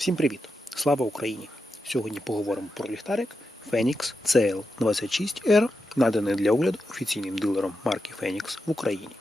Всім привіт! Слава Україні! Сьогодні поговоримо про ліхтарик Phoenix CL26R, наданий для огляду офіційним дилером марки Phoenix в Україні.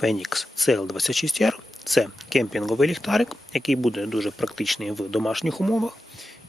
Phoenix CL26R це кемпінговий ліхтарик, який буде дуже практичний в домашніх умовах.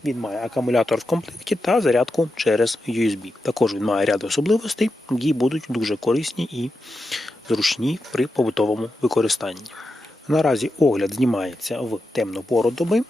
Він має акумулятор в комплекті та зарядку через USB. Також він має ряд особливостей, які будуть дуже корисні і зручні при побутовому використанні. Наразі огляд знімається в темну пору доби.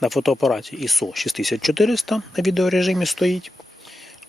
На фотоапараті ISO 6400 на відеорежимі стоїть.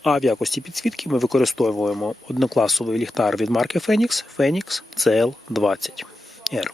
А в якості підсвітки ми використовуємо однокласовий ліхтар від марки Phoenix Phoenix CL20R.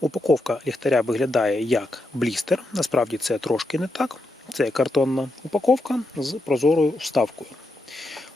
Упаковка ліхтаря виглядає як блістер. Насправді це трошки не так. Це картонна упаковка з прозорою вставкою.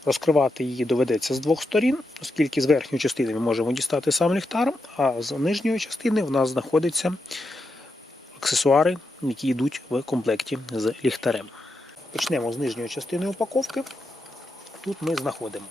Розкривати її доведеться з двох сторін, оскільки з верхньої частини ми можемо дістати сам ліхтар, а з нижньої частини в нас знаходяться аксесуари, які йдуть в комплекті з ліхтарем. Почнемо з нижньої частини упаковки. Тут ми знаходимо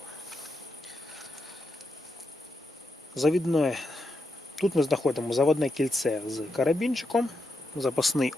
завідне. Тут ми знаходимо заводне кільце з карабінчиком, запасний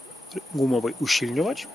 гумовий ущільнювач,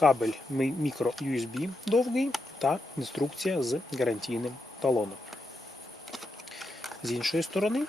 кабель мікро USB довгий та інструкція з гарантійним талоном. З іншої сторони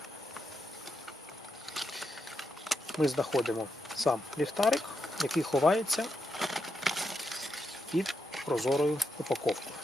ми знаходимо сам ліхтарик, який ховається під прозорою упаковкою.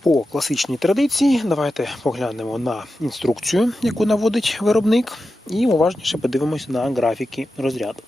По класичній традиції давайте поглянемо на інструкцію, яку наводить виробник, і уважніше подивимося на графіки розряду.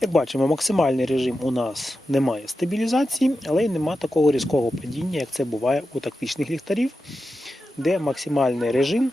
Як бачимо, максимальний режим у нас немає стабілізації, але й немає такого різкого падіння, як це буває у тактичних ліхтарів, де максимальний режим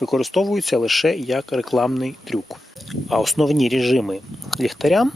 використовується лише як рекламний трюк. А основні режими ліхтаря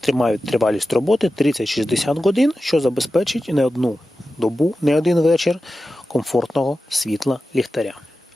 тримають тривалість роботи 30-60 годин, що забезпечить не одну добу, не один вечір комфортного світла ліхтаря.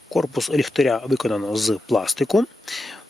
Корпус ліхтаря виконано з пластику.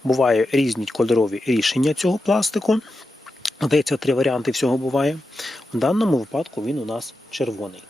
Бувають різні кольорові рішення цього пластику. Здається, три варіанти всього буває. В даному випадку він у нас червоний.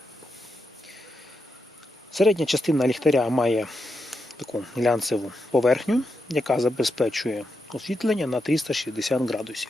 Середня частина ліхтаря має таку глянцеву поверхню, яка забезпечує освітлення на 360 градусів.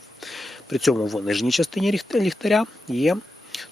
При цьому в нижній частині ліхтаря є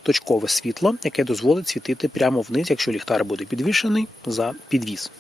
точкове світло, яке дозволить світити прямо вниз, якщо ліхтар буде підвішений за підвіз.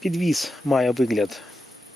Підвіз має вигляд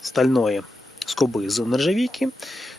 стальної скоби з нержавійки.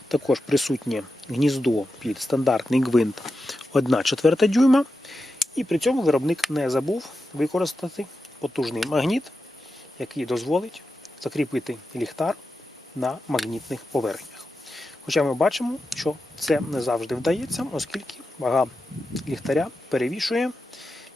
Також присутнє гніздо під стандартний гвинт 1 четверта дюйма. І при цьому виробник не забув використати потужний магніт, який дозволить закріпити ліхтар на магнітних поверхнях. Хоча ми бачимо, що це не завжди вдається, оскільки вага ліхтаря перевішує,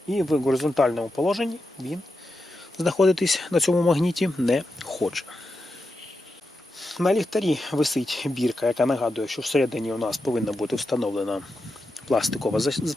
і в горизонтальному положенні він знаходитись на цьому магніті не хоче. На ліхтарі висить бірка, яка нагадує, що всередині у нас повинна бути встановлена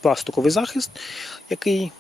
пластиковий захист, який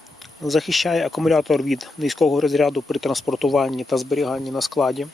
захищає акумулятор від низького розряду при транспортуванні та зберіганні на складі,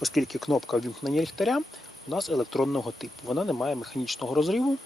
оскільки кнопка вімкнення ліхтаря у нас електронного типу. Вона не має механічного розриву.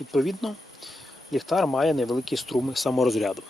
Відповідно, ліхтар має невеликі струми саморозряду.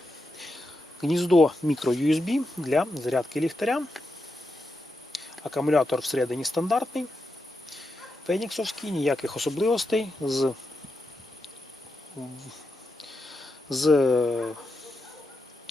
Гніздо мікро-USB для зарядки ліхтаря. Акумулятор всередині стандартний. Феніксовський, ніяких особливостей з з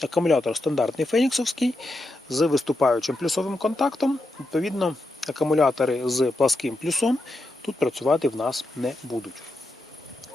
акумулятор стандартний феніксовський з виступаючим плюсовим контактом. Відповідно, акумулятори з пласким плюсом тут працювати в нас не будуть.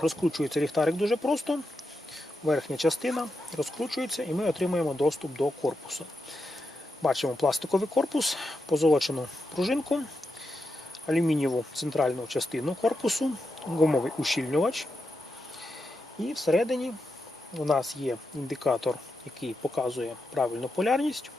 Розкручується ліхтарик дуже просто. Верхня частина розкручується і ми отримуємо доступ до корпусу. Бачимо пластиковий корпус, позолочену пружинку, алюмінієву центральну частину корпусу, гумовий ущільнювач. І всередині у нас є індикатор, який показує правильну полярність.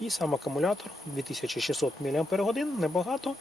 І сам акумулятор 2600 мАч, небагато,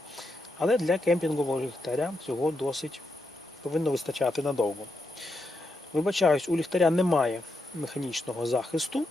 але для кемпінгового ліхтаря цього досить повинно вистачати надовго. Вибачаюсь, у ліхтаря немає механічного захисту.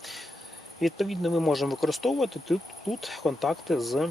Відповідно, ми можемо використовувати тут, тут контакти з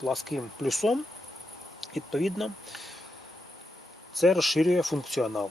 пласким плюсом. Відповідно, це розширює функціонал.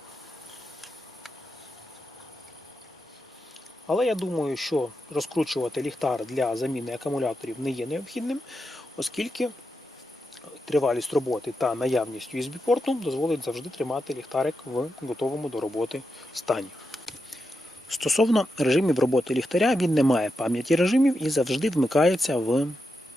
Але я думаю, що розкручувати ліхтар для заміни акумуляторів не є необхідним, оскільки тривалість роботи та наявність USB-порту дозволить завжди тримати ліхтарик в готовому до роботи стані. Стосовно режимів роботи ліхтаря, він не має пам'яті режимів і завжди вмикається в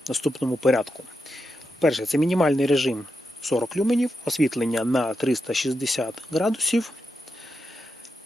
наступному порядку. Перше, це мінімальний режим 40 люменів, освітлення на 360 градусів,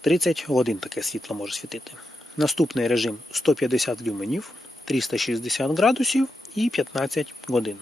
30 годин таке світло може світити. Наступний режим 150 люменів, 360 градусів і 15 годин.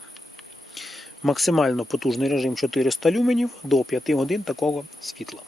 Максимально потужний режим 400 люменів до 5 годин такого світла.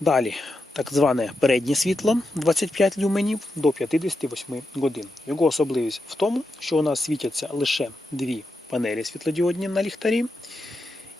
Далі, так зване переднє світло 25 люменів до 58 годин. Його особливість в тому, що у нас світяться лише дві панелі світлодіодні на ліхтарі.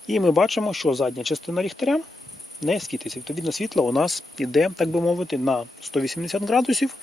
І ми бачимо, що задня частина ліхтаря не світиться. Відповідно, світло у нас іде, так би мовити, на 180 градусів.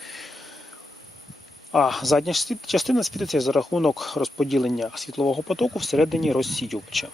А задня частина світиться за рахунок розподілення світлового потоку всередині розсіювача.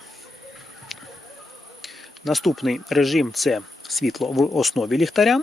Наступний режим це світло в основі ліхтаря.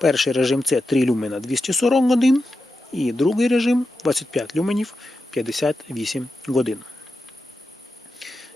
Перший режим це 3 люмена 240 годин. І другий режим 25 люменів 58 годин.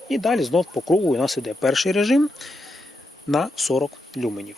І далі знов по кругу у нас іде перший режим на 40 люменів.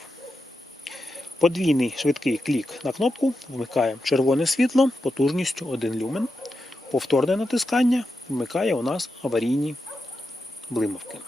Подвійний швидкий клік на кнопку вмикає червоне світло потужністю 1 люмен. Повторне натискання вмикає у нас аварійні блимавки.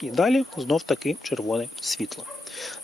І далі знов таки червоне світло.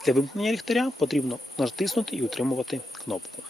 Для вимкнення ліхтаря потрібно натиснути і утримувати кнопку.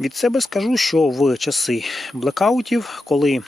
Від себе скажу, що в часи блекаутів, коли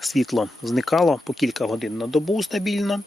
світло зникало по кілька годин на добу стабільно,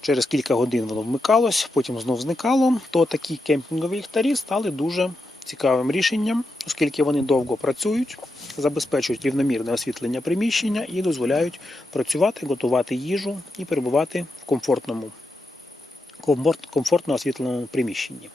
через кілька годин воно вмикалось, потім знов зникало, то такі кемпінгові ліхтарі стали дуже цікавим рішенням, оскільки вони довго працюють, забезпечують рівномірне освітлення приміщення і дозволяють працювати, готувати їжу і перебувати в комфортному, комфортно освітленому приміщенні.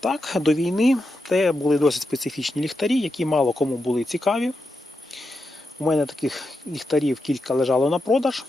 Так, до війни це були досить специфічні ліхтарі, які мало кому були цікаві. У мене таких ліхтарів кілька лежало на продаж.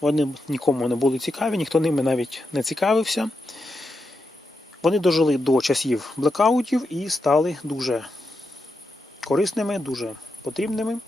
Вони нікому не були цікаві, ніхто ними навіть не цікавився. Вони дожили до часів блекаутів і стали дуже корисними, дуже потрібними.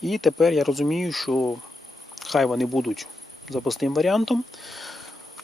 І тепер я розумію, що хай вони будуть запасним варіантом.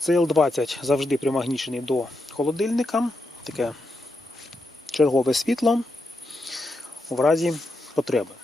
CL20 завжди примагнічений до холодильника. Таке чергове світло в разі потреби.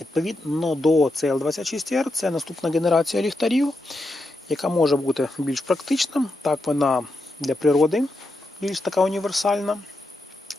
Відповідно до CL26R це наступна генерація ліхтарів, яка може бути більш практична. Так, вона для природи більш така універсальна.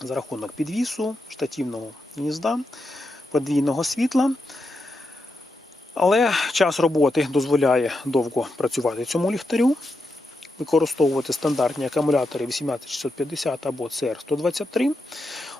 За рахунок підвісу, штативного гнізда, подвійного світла. Але час роботи дозволяє довго працювати цьому ліхтарю. Використовувати стандартні акумулятори 18650 або CR123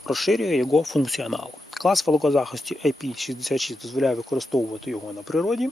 розширює його функціонал. Клас вологозахисті IP66 дозволяє використовувати його на природі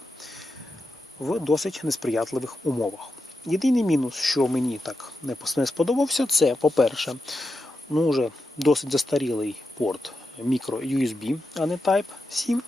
в досить несприятливих умовах. Єдиний мінус, що мені так не сподобався, це, по-перше, ну, вже досить застарілий порт micro USB, а не Type-C.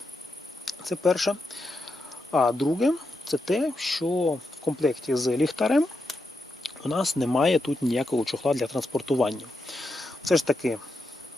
Це перше. А друге, це те, що в комплекті з ліхтарем у нас немає тут ніякого чохла для транспортування. Все ж таки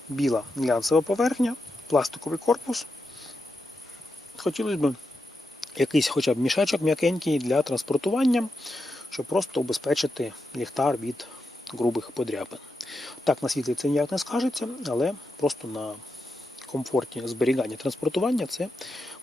біла глянцева поверхня, пластиковий корпус. Хотілося б якийсь хоча б мішечок м'якенький для транспортування, щоб просто убезпечити ліхтар від грубих подряпин. Так, на світлі це ніяк не скажеться, але просто на комфорті зберігання транспортування це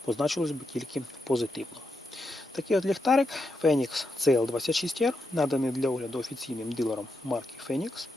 позначилось би тільки позитивно. Такий от ліхтарик Phoenix CL26R, наданий для огляду офіційним дилером марки Phoenix,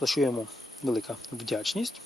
за що йому велика вдячність.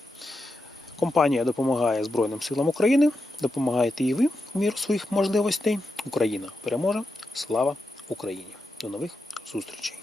Компанія допомагає Збройним силам України. Допомагаєте і ви в міру своїх можливостей. Україна переможе. Слава Україні! До нових зустрічей!